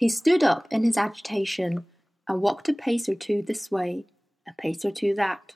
He stood up in his agitation and walked a pace or two this way, a pace or two that,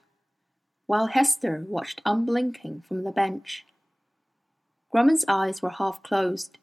while Hester watched unblinking from the bench. Grumman's eyes were half closed.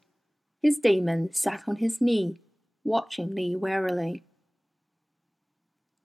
His daemon sat on his knee, watching Lee warily.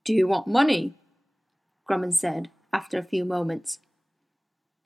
Do you want money? Grumman said after a few moments.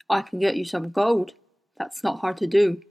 I can get you some gold. That's not hard to do.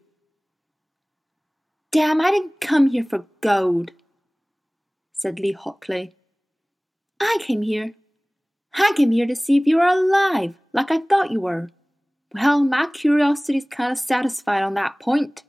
Damn, I didn't come here for gold, said Lee hotly. I came here. I came here to see if you were alive, like I thought you were. Well, my curiosity's kind of satisfied on that point.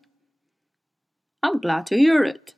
I'm glad to hear it.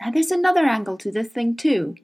And there's another angle to this thing, too,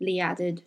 Lee added,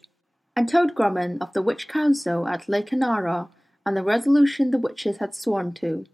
and told Grumman of the Witch Council at Lake Enara and the resolution the witches had sworn to.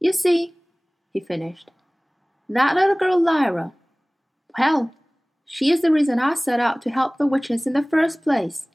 You see, he finished, that little girl Lyra, well, she is the reason I set out to help the witches in the first place.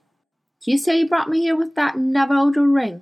You say you brought me here with that Navajo ring.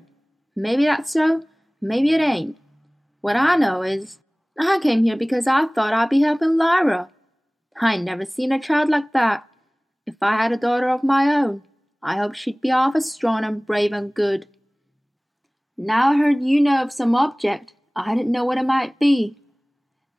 Maybe that's so, maybe it ain't. What I know is, I came here because I thought I'd be helping Lyra. I never seen a child like that. If I had a daughter of my own, I hope she'd be half as strong and brave and good. Now I heard you know of some object, I didn't know what it might be.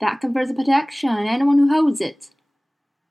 That confers a protection on anyone who holds it.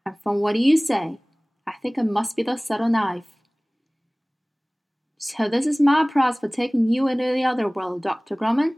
And from what do you say, I think it must be the subtle knife. So this is my prize for taking you into the other world, Dr. Grumman.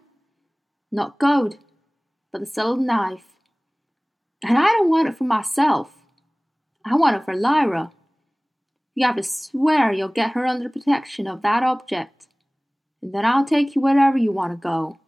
Not gold, but the subtle knife. And I don't want it for myself. I want it for Lyra. You have to swear you'll get her under protection of that object, and then I'll take you wherever you want to go.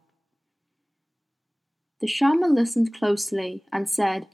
The shaman listened closely and said,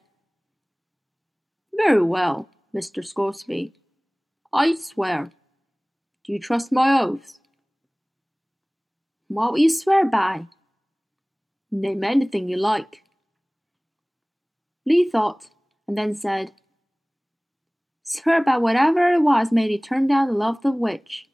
Very well, Mr. Scoresby. I swear. Do you trust my oath? What will you swear by? Name anything you like. Lee thought, and then said, Swear by whatever it was made you turn down the love of the witch.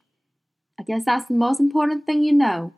I guess that's the most important thing you know.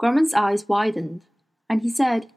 Grumman's eyes widened, and he said,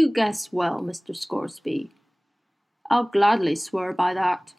You guess well, Mr. Scoresby. I'll gladly swear by that.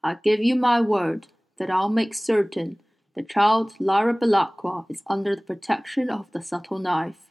I give you my word that I'll make certain the child Lyra Belacqua is under the protection of the subtle knife.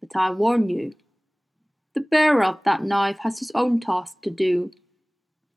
But I warn you, the bearer of that knife has his own task to do,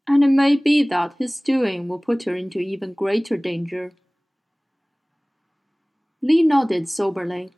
and it may be that his doing will put her into even greater danger. Lee nodded soberly.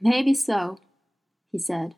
Maybe so, he said.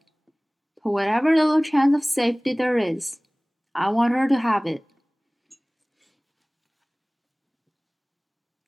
But whatever little chance of safety there is, I want her to have it.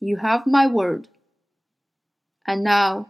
You have my word. And now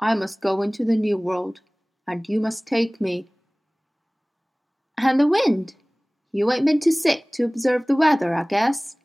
I must go into the new world, and you must take me. And the wind? You ain't been too sick to observe the weather, I guess.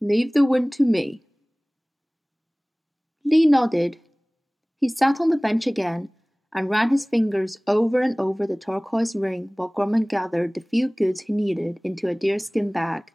Leave the wind to me. Lee nodded. He sat on the bench again and ran his fingers over and over the turquoise ring while Grumman gathered the few goods he needed into a deerskin bag.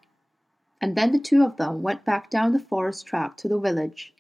And then the two of them went back down the forest track to the village.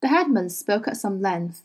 The headman spoke at some length.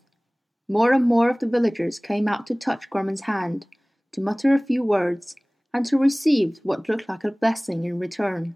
More and more of the villagers came out to touch Grumman's hand, to mutter a few words, and to receive what looked like a blessing in return.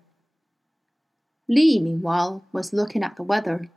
Lee, meanwhile, was looking at the weather.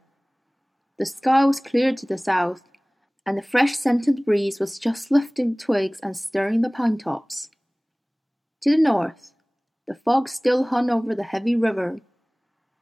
The sky was clear to the south, and the fresh scented breeze was just lifting twigs and stirring the pine tops. To the north, the fog still hung over the heavy river,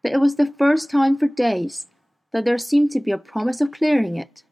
but it was the first time for days that there seemed to be a promise of clearing it.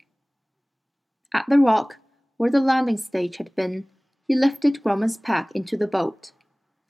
At the rock where the landing stage had been, he lifted Grumman's pack into the boat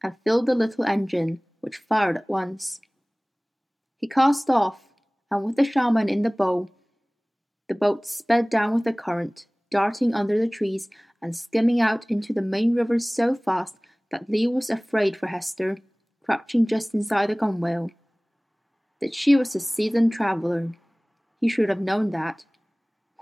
and filled the little engine, which fired at once. He cast off and with the shaman in the bow, the boat sped down with the current, darting under the trees and skimming out into the main river so fast that Lee was afraid for Hester, crouching just inside the gunwale. That she was a seasoned traveller. He should have known that.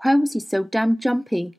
Why was he so damn jumpy?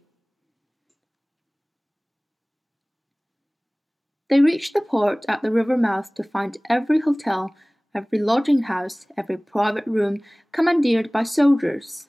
They reached the port at the river mouth to find every hotel every lodging house, every private room commandeered by soldiers.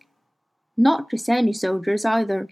Not just any soldiers either.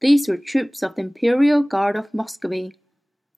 These were troops of the Imperial Guard of Muscovy,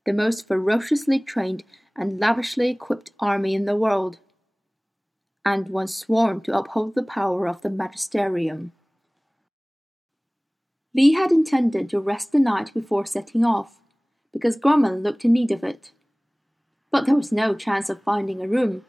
the most ferociously trained and lavishly equipped army in the world, and one sworn to uphold the power of the magisterium. Lee had intended to rest the night before setting off, because Grumman looked in need of it. But there was no chance of finding a room.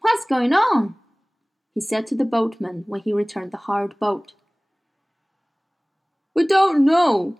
What's going on? He said to the boatman when he returned the hired boat. We don't know.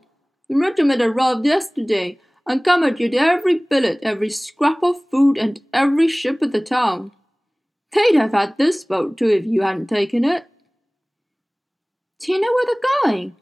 The regiment arrived yesterday and commandeered every billet, every scrap of food, and every ship in the town. They'd have had this boat too if you hadn't taken it. Do you know where they're going?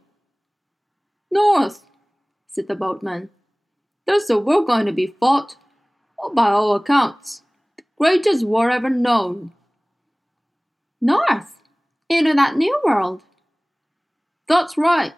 North, said the boatman. There's a war going to be fought, by all accounts, the greatest war ever known. North? Into that new world? That's right.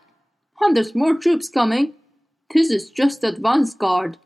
And there's more troops coming. This is just the advance guard.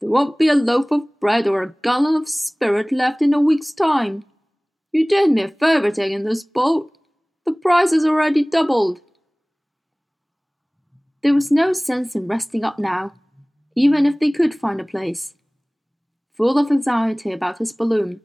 There won't be a loaf of bread or a gallon of spirit left in a week's time. You did me a favor taking this boat. The price has already doubled. There was no sense in resting up now, even if they could find a place. Full of anxiety about his balloon,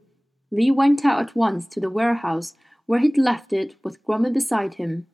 Lee went out at once to the warehouse where he'd left it with Grumman beside him.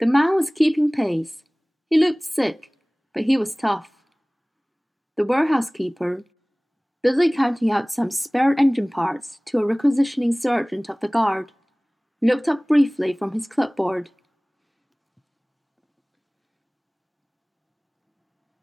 The man was keeping pace. He looked sick, but he was tough. The warehouse keeper, busy counting out some spare engine parts to a requisitioning sergeant of the guard, looked up briefly from his clipboard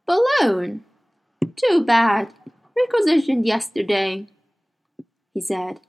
Balloon? Too bad. Requisitioned yesterday, he said.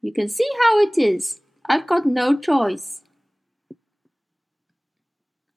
You can see how it is. I've got no choice.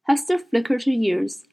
Hester flickered her ears,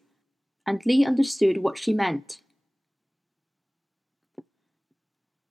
and Lee understood what she meant.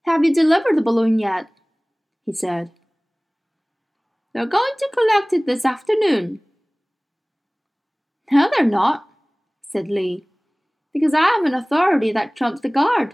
Have you delivered the balloon yet? he said. They're going to collect it this afternoon. No, they're not, said Lee because I have an authority that trumps the guard.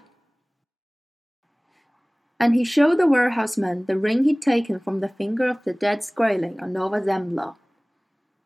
And he showed the warehouseman the ring he'd taken from the finger of the dead Skraeling on Nova Zembla.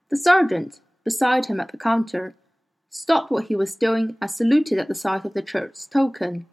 The sergeant, beside him at the counter, stopped what he was doing and saluted at the sight of the church's token.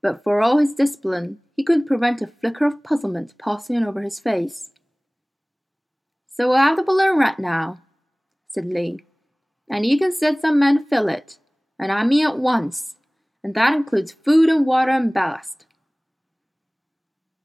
But for all his discipline, he couldn't prevent a flicker of puzzlement passing over his face. So we'll have the balloon right now, said Lee, and you can set some men to fill it and I mean at once, and that includes food and water and ballast.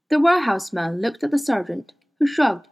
The warehouseman looked at the sergeant, who shrugged,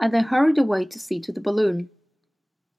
and then hurried away to see to the balloon.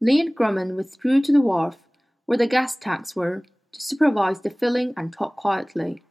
Lee and Grumman withdrew to the wharf, where the gas tanks were, to supervise the filling and talk quietly.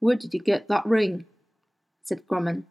Where did you get that ring? said Grumman.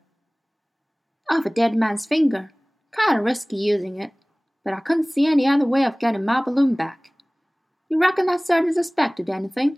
Off a dead man's finger. Kinda risky using it, but I couldn't see any other way of getting my balloon back. You reckon that sergeant suspected anything?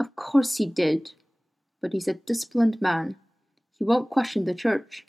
Of course he did, but he's a disciplined man. He won't question the church.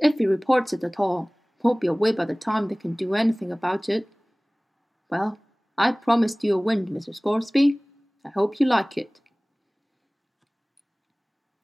If he reports it at all, won't be away by the time they can do anything about it. Well, I promised you a wind, Mr. Scoresby. I hope you like it.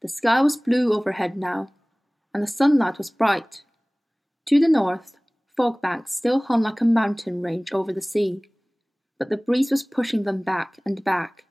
The sky was blue overhead now, and the sunlight was bright. To the north, fog banks still hung like a mountain range over the sea but the breeze was pushing them back and back,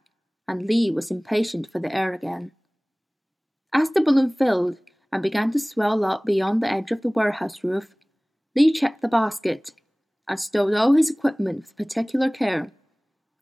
and Lee was impatient for the air again. As the balloon filled and began to swell up beyond the edge of the warehouse roof, Lee checked the basket and stowed all his equipment with particular care,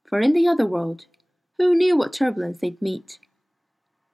for in the other world, who knew what turbulence they'd meet?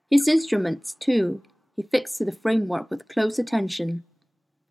His instruments, too, he fixed to the framework with close attention.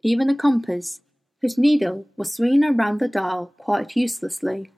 Even the compass, whose needle was swinging around the dial quite uselessly.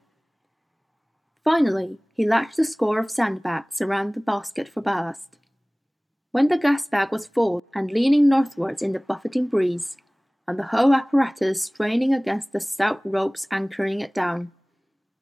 Finally, he latched a score of sandbags around the basket for ballast. When the gas bag was full and leaning northwards in the buffeting breeze, and the whole apparatus straining against the stout ropes anchoring it down,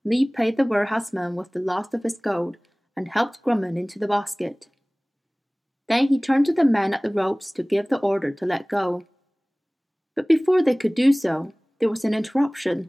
Lee paid the warehouseman with the last of his gold and helped Grumman into the basket. Then he turned to the men at the ropes to give the order to let go. But before they could do so, there was an interruption.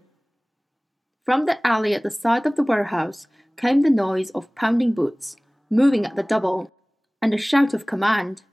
From the alley at the side of the warehouse came the noise of pounding boots, moving at the double, and a shout of command.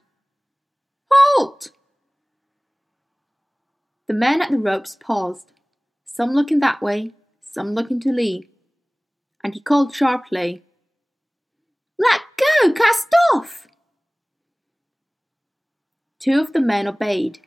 Halt! The men at the ropes paused, some looking that way, some looking to Lee, and he called sharply, Let go! Cast off! Two of the men obeyed,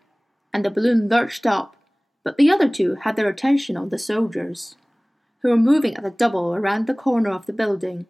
and the balloon lurched up, but the other two had their attention on the soldiers, who were moving at a double around the corner of the building.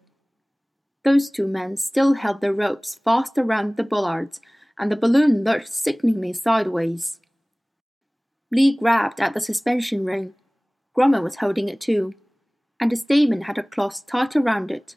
Those two men still held their ropes fast around the bollards, and the balloon lurched sickeningly sideways. Lee grabbed at the suspension ring. Grumman was holding it too, and the Stayman had her cloth tight around it.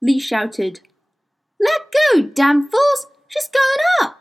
Lee shouted, Let go, damn fools! She's going up!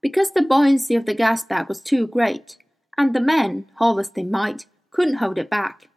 Because the buoyancy of the gas bag was too great, and the men, haul as they might, couldn't hold it back.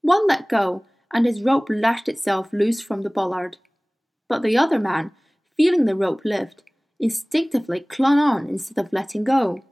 One let go, and his rope lashed itself loose from the bollard. But the other man, feeling the rope lift, instinctively clung on instead of letting go.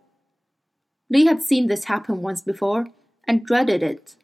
Lee had seen this happen once before, and dreaded it.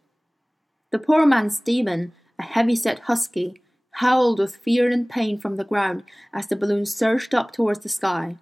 The poor man's daemon, a heavy-set husky, howled with fear and pain from the ground as the balloon surged up towards the sky.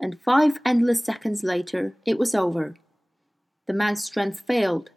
And five endless seconds later, it was over. The man's strength failed.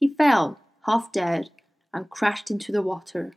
He fell, half dead, and crashed into the water.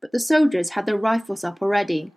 But the soldiers had their rifles up already.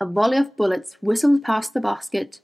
A volley of bullets whistled past the basket,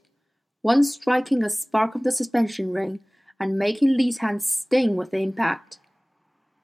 one striking a spark of the suspension ring and making Lee's hands sting with the impact.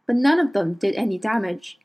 But none of them did any damage.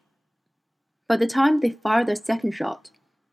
By the time they fired their second shot,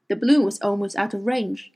the balloon was almost out of range,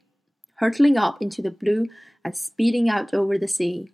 hurtling up into the blue and speeding out over the sea.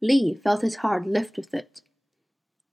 Lee felt his heart lift with it.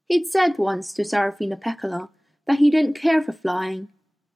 He'd said once to Serafina Pekkala that he didn't care for flying,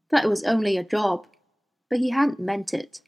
that it was only a job, but he hadn't meant it.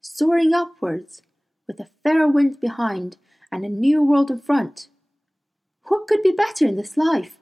Soaring upwards, with a fair wind behind and a new world in front. What could be better in this life?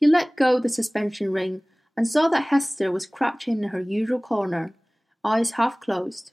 He let go the suspension ring and saw that Hester was crouching in her usual corner, eyes half closed.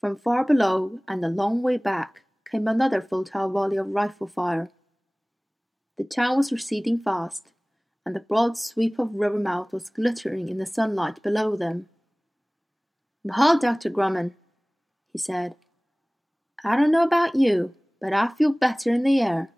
From far below and a long way back came another futile volley of rifle fire. The town was receding fast, and the broad sweep of Rivermouth was glittering in the sunlight below them. Well, Dr. Grumman, he said, I don't know about you, but I feel better in the air.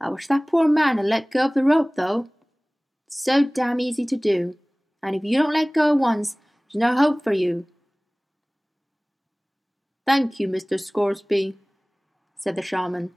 I wish that poor man had let go of the rope, though. It's so damn easy to do, and if you don't let go once, there's no hope for you. Thank you, Mr. Scoresby, said the shaman.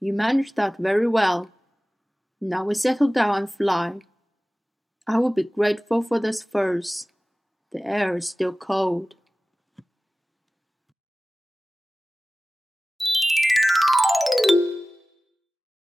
You managed that very well. Now we settle down and fly. I will be grateful for those furs. The air is still cold.